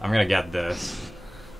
I'm gonna get this.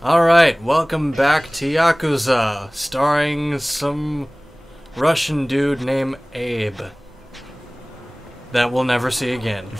Alright, welcome back to Yakuza, starring some Russian dude named Abe. That we'll never see again.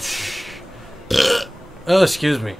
oh, excuse me.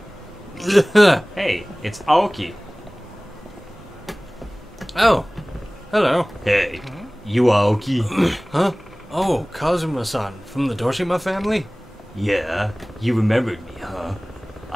Hey, it's Aoki. oh, hello. Hey, you Aoki? Huh? Oh, Kazuma-san, from the Dojima family? yeah, you remembered me, huh?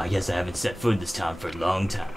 I guess I haven't set foot in this town for a long time.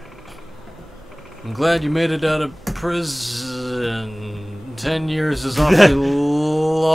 I'm glad you made it out of prison. Ten years is awfully long.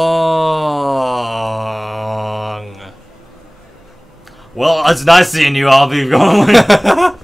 Well, it's nice seeing you I'll be going.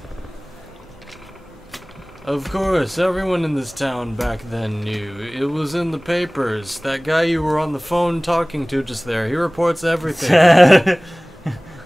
Of course, everyone in this town back then knew. It was in the papers. That guy you were on the phone talking to just there, he reports everything.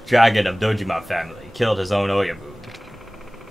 Dragon of Dojima family killed his own Oyabun.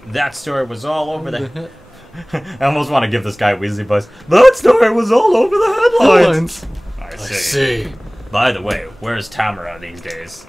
That story was all over the. I almost want to give this guy a Weasley voice. That story was all over the headlines. I I see. see. By the way, where's Tamara these days?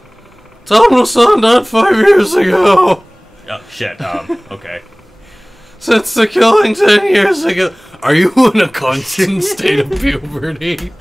Tomo-san died five years ago. Oh shit. Um. Okay. Since the killing ten years ago. Are you in a constant state of puberty?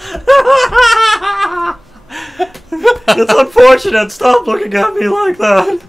It's unfortunate. Stop looking at me like that.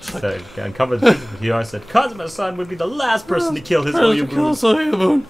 So, uncovered. He always said Kazuma-san would be the last person to kill his Oyabun. Although,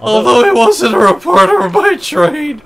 Although he wasn't a reporter by trade,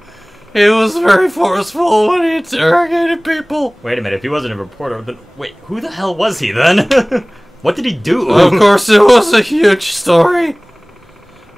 he was very forceful when he interrogated people. Wait a minute. If he wasn't a reporter, then wait, who the hell was he then? what did he do? Of course, it was a huge story.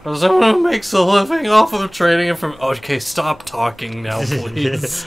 Someone who makes a living off of trading it from. Okay, stop talking now, please.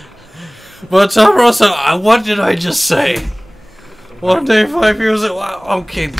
But Tamarosa, uh, what did I just say? One day, five years ago. wow, Okay,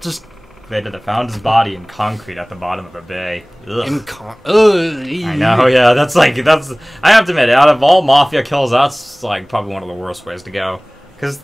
just They had found his body in concrete at the bottom of a bay. Ugh. in con. Ugh. I know, yeah, that's like that's. I have to admit, out of all mafia kills, that's like probably one of the worst ways to go. Cause,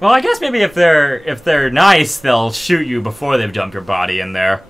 well, I guess maybe if they're if they're nice, they'll shoot you before they dump your body in there.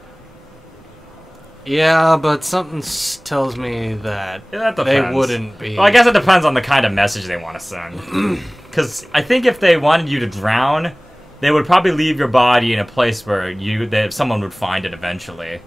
Yeah, but something tells me that that they wouldn't be. Well, I guess it depends on the kind of message they want to send. Because I think if they wanted you to drown, they would probably leave your body in a place where you that someone would find it eventually.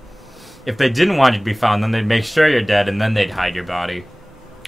If they didn't want you to be found, then they'd make sure you're dead, and then they'd hide your body.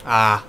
Ah.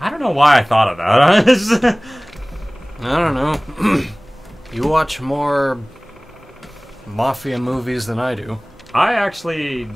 I don't know why I thought of that. I don't know. you watch more mafia movies than I do. I actually,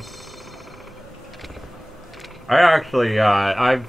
I actually, uh, I've,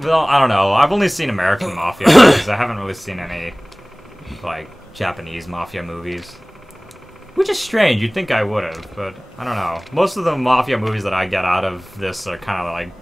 well, I don't know. I've only seen American mafia movies. I haven't really seen any, like, Japanese mafia movies. Which is strange. You'd think I would have, but I don't know. Most of the mafia movies that I get out of this are kind of like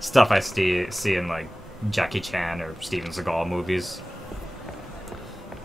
stuff I see see in like Jackie Chan or Steven Seagal movies.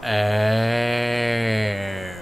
Eh.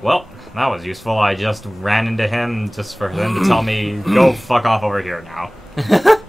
Well, that was useful. I just ran into him just for him to tell me, go fuck off over here now.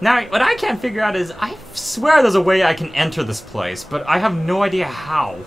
now, what I can't figure out is, I swear there's a way I can enter this place, but I have no idea how.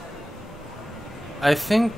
I think,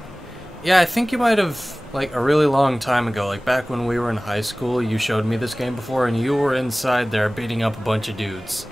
yeah, I think you might have like a really long time ago, like back when we were in high school. You showed me this game before, and you were inside there beating up a bunch of dudes.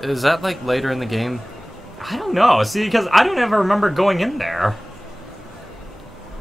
Is that like later in the game? I don't know. See, because I don't ever remember going in there.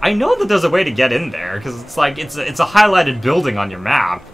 I know that there's a way to get in there, because it's like, it's a, it's a highlighted building on your map.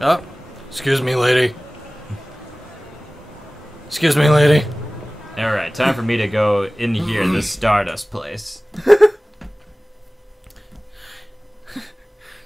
Oh, excuse me, lady. Excuse me, lady. Alright, time for me to go in here, this Stardust place.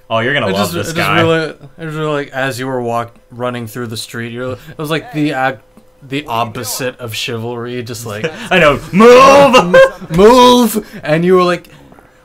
Oh, you're gonna I love just, this I just guy. really, I just really like as you were walk running through the street, you it was like the ac the opposite of chivalry, just like I know. Move! move, and you were like,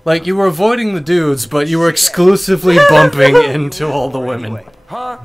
like you were avoiding the dudes, but you were exclusively bumping into all the women. Huh?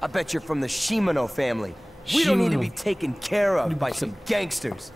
I bet you're from the Shimano family. We don't need to be taken care of by some gangsters.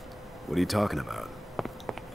What are you talking about?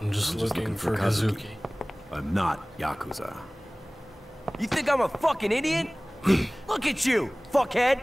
I'm just I'm just looking, looking for for Hazuki. Kazuki. I'm not Yakuza. You think I'm a fucking idiot? Look at you, fuckhead!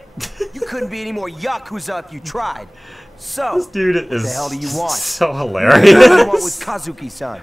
You couldn't be any more Yakuza if you tried. So, This dude is the hell do you want? so what do you hilarious. want with Kazuki-san?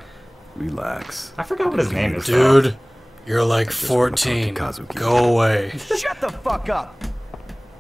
Relax. I forgot what his name is. Dude, you're like wanna talk to 14. Kazuki. Go away. Shut the fuck up!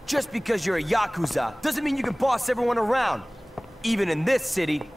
Just because you're a Yakuza doesn't mean you can boss everyone around. Even in this city,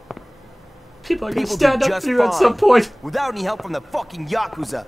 People are gonna People stand up to you at some point. without any help from the fucking Yakuza,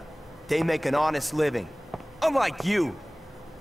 they make an honest living. Unlike you.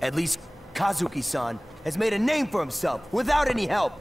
At least Kazuki-san has made a name for himself without any help.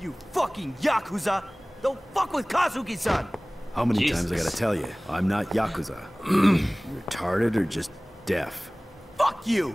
You fucking Yakuza! Don't fuck with Kazuki-san! How many times I gotta tell you? I'm not Yakuza. Retarded or just deaf? Fuck you!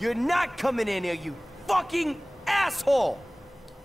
You're not coming in here, you fucking asshole!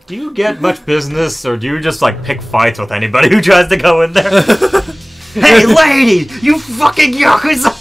Do you get much business, or do you just like pick fights with anybody who tries to go in there? hey, lady, you fucking yakuza!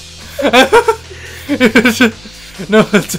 no, it's,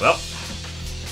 Well,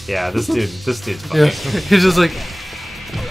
yeah, this dude, this dude's yeah, he's just like,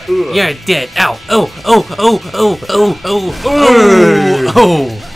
Ugh. You're dead. Ow. Oh, oh, oh, oh, oh, oh, oh, oh.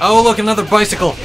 Oh, look, another bicycle.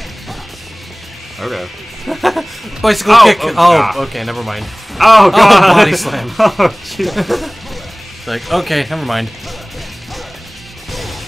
Okay. bicycle oh, kick. Oh, oh okay, never mind. Oh, oh God. Oh, body slam. oh, like, okay, never mind.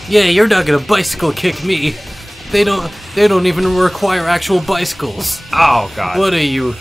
Yeah, you're not gonna bicycle kick me. They don't. They don't even require actual bicycles. Oh god. What are you?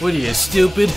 What are you, stupid?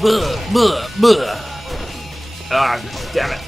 Buh, buh, buh. Ah, damn it.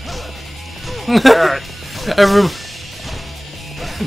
Every,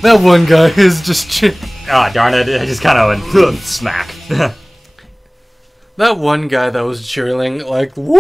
that one guy is just. Chi- Ah, darn it! I just kind of went smack. that one guy that was cheering like, woo!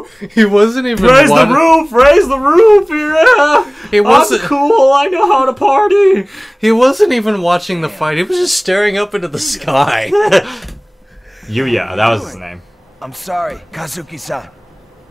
He wasn't even. raise the roof! Raise the roof! Yeah. He wasn't. I'm cool. I know how to party. He wasn't even watching the fight. He was just staring up into the sky. Yuya, that was his name. I'm sorry, Kazuki-san,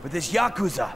but this Yakuza,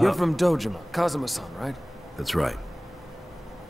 You're oh. from Dojima, Kazuma-san, right? That's right.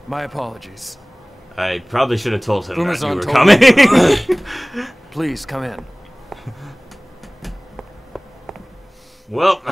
My apologies. I probably should have told him that you were coming. Please come in. Well,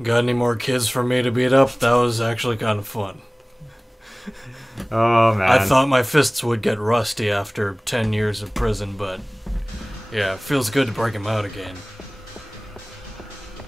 Got any more kids for me to beat up? That was actually kind of fun. oh man. I thought my fists would get rusty after 10 years of prison, but yeah, it feels good to break them out again.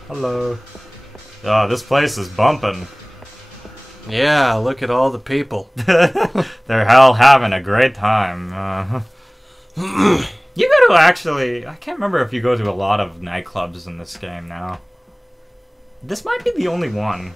Hello. Oh, this place is bumping. Yeah, look at all the people. They're hell having a great time. Uh, you go to actually. I can't remember if you go to a lot of nightclubs in this game now. This might be the only one.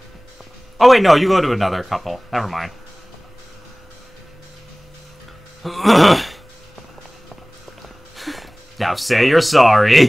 Oh wait, no, you go to another couple. Never mind. now say you're sorry.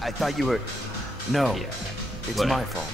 I thought you were. No, yeah. it's whatever. my fault.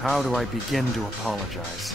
How do I begin to apologize?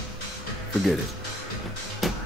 Forget it.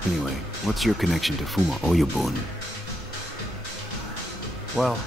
Anyway, what's your connection to Fuma Oyabun? Well,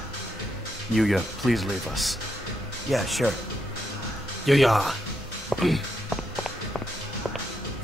Yuya, please leave us. Yeah, sure. Yeah, yeah.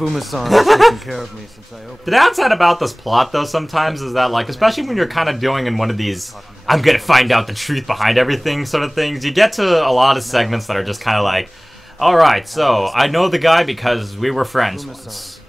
Fuma-san has taken care of me since I opened. The downside about this plot, though, sometimes is that, like, especially when you're kind of doing in one of these, I'm gonna find out the truth behind everything sort of things, you get to a lot of segments that are just kind of like, alright, so, I know the guy because we were friends once.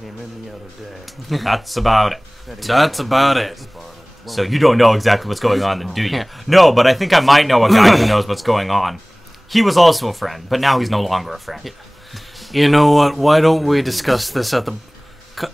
Came in the other day. That's about it. That's about it. So you don't know exactly what's going on, then do you? No, but I think I might know a guy who knows what's going on. He was also a friend, but now he's no longer a friend. Yeah. You know what? Why don't we discuss this at the.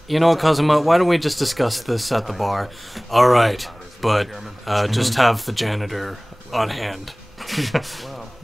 You know what, Kazuma? Why don't we just discuss this at the bar? Alright, but uh, just have the janitor on hand.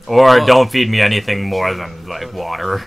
Or don't feed me anything more than, like, water.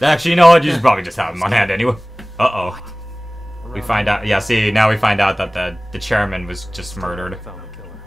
Actually, you know what? You should probably just have him on hand anyway. Uh-oh. We find out, yeah, see, now we find out that the, the chairman was just murdered. Found the killer.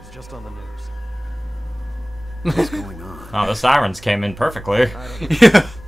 It's just on the news. What's going on? Oh, the sirens came in perfectly. yeah.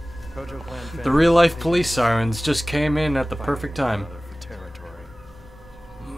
The real life police sirens just came in at the perfect time. brother for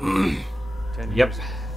territory. Ten Yep.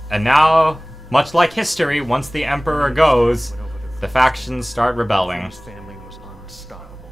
And now, much like history, once the emperor goes, went over to the factions start rebelling. Fuma's family was unstoppable.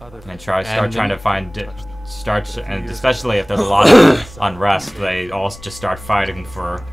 Other and try start And trying to find di- start and especially if there's a lot of unrest they all just start fighting for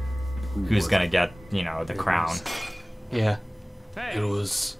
who's gonna get you know the crown Yeah. Hey, It was.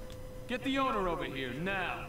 get the owner over here now.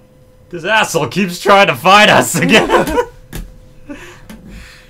this asshole keeps trying to fight us again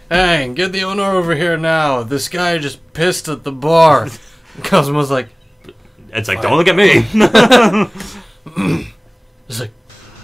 Hey, get the owner over here now. This guy just pissed at the bar. Cosmo's like, it's like don't look at me He's like,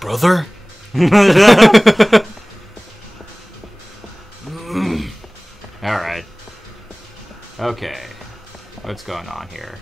brother? Alright. Okay. What's going on here?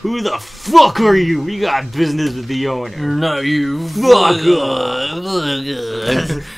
Who the fuck are you? We got business with the owner. No, you Fuck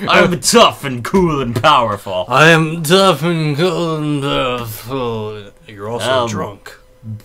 I'm tough and cool and powerful. I am tough and cool and powerful. You're also Um, drunk.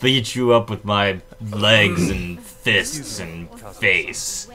Beat you up with my legs and fists and face.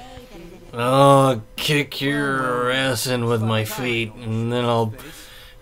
I'll kick your ass in with my feet, and then I'll,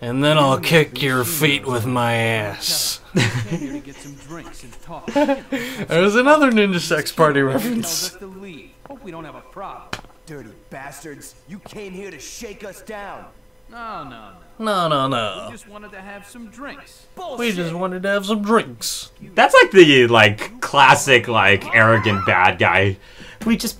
and then I'll kick your feet with my ass. Here to get some drinks and talk. There's another Ninja Sex Party Tell reference. Hope we don't have a problem. Dirty bastards. You came here to shake us down. No, no, no. No, no, no. We just wanted to have some drinks. Bullshit. We just wanted to have some drinks. That's like the like classic like arrogant bad guy. We just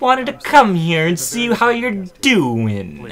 wanted to come here and see how you're doing.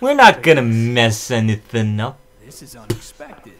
We're not gonna mess anything up. This is unexpected.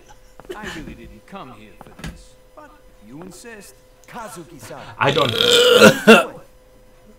I really didn't come here for this. But if you insist. Kazuki-san. I don't.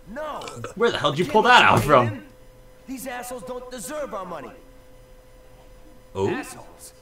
No. Where the hell did you pull that out from? These assholes don't deserve our money. Oh, Assholes.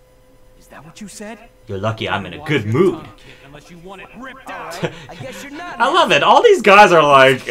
Is that what you said? you're lucky I'm in a good mood. Unless you want it ripped out. I guess you're not. I love it. All these guys are like,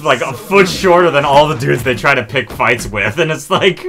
like a foot shorter than all the dudes they try to pick fights with, and it's like,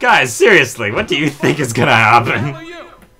guys, seriously, what do you think is gonna happen?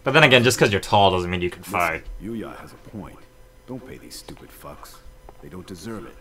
But then again, just because you're tall doesn't mean you can fight. Yuya has a point. Don't pay these stupid fucks. They don't deserve it.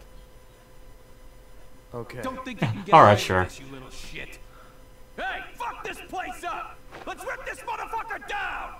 Okay. Don't think you can get All right, sure. this, you little shit. Hey, fuck this place up! Let's rip this motherfucker down!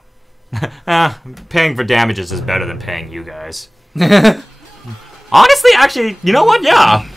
Ah, paying for damages is better than paying you guys. Honestly, actually, you know what? Yeah,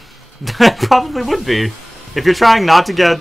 that probably would be. If you're trying not to get,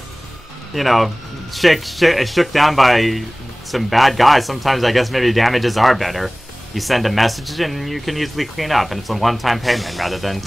you know, shake, shake, shook down by some bad guys, sometimes I guess maybe damages are better. You send a message and you can easily clean up, and it's a one-time payment rather than.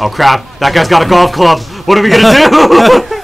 Oh crap! That guy's got a golf club. What are we gonna do?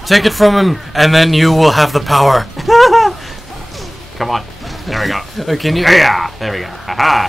Take it from him, and then you will have the power. Come on. There we go. Uh, Can you? Yeah. There we go. Haha.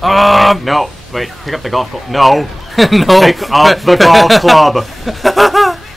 Haha. Wait, no. Wait. Pick up the golf club. No. no. Pick up the golf club.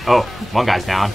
Oh, one guy's down.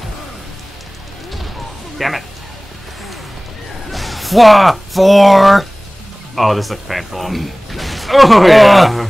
Damn it. Fwa, four. Oh, this looks painful. Oh yeah.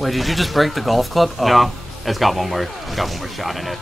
Wait, did you just break the golf club? Oh. No, it's got one more. It's got one more shot in it.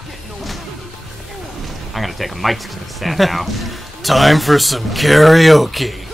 I'm gonna take a mic stand now Time for some karaoke.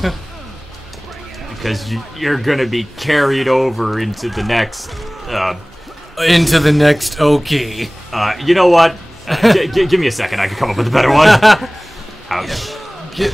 because you, you're gonna be carried over into the next. Uh, Into the next Oki. uh, you know what? G- g- give me a second. I can come up with a better one. Ouch. Get,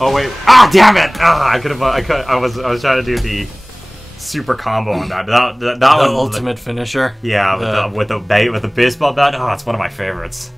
Oh wait! Ah, damn it! Ah, I could have. I could. I was. I was trying to do the super combo on that. That that, that the one. ultimate finisher. Yeah, with the- the with the bait with the baseball bat. Oh, it's one of my favorites.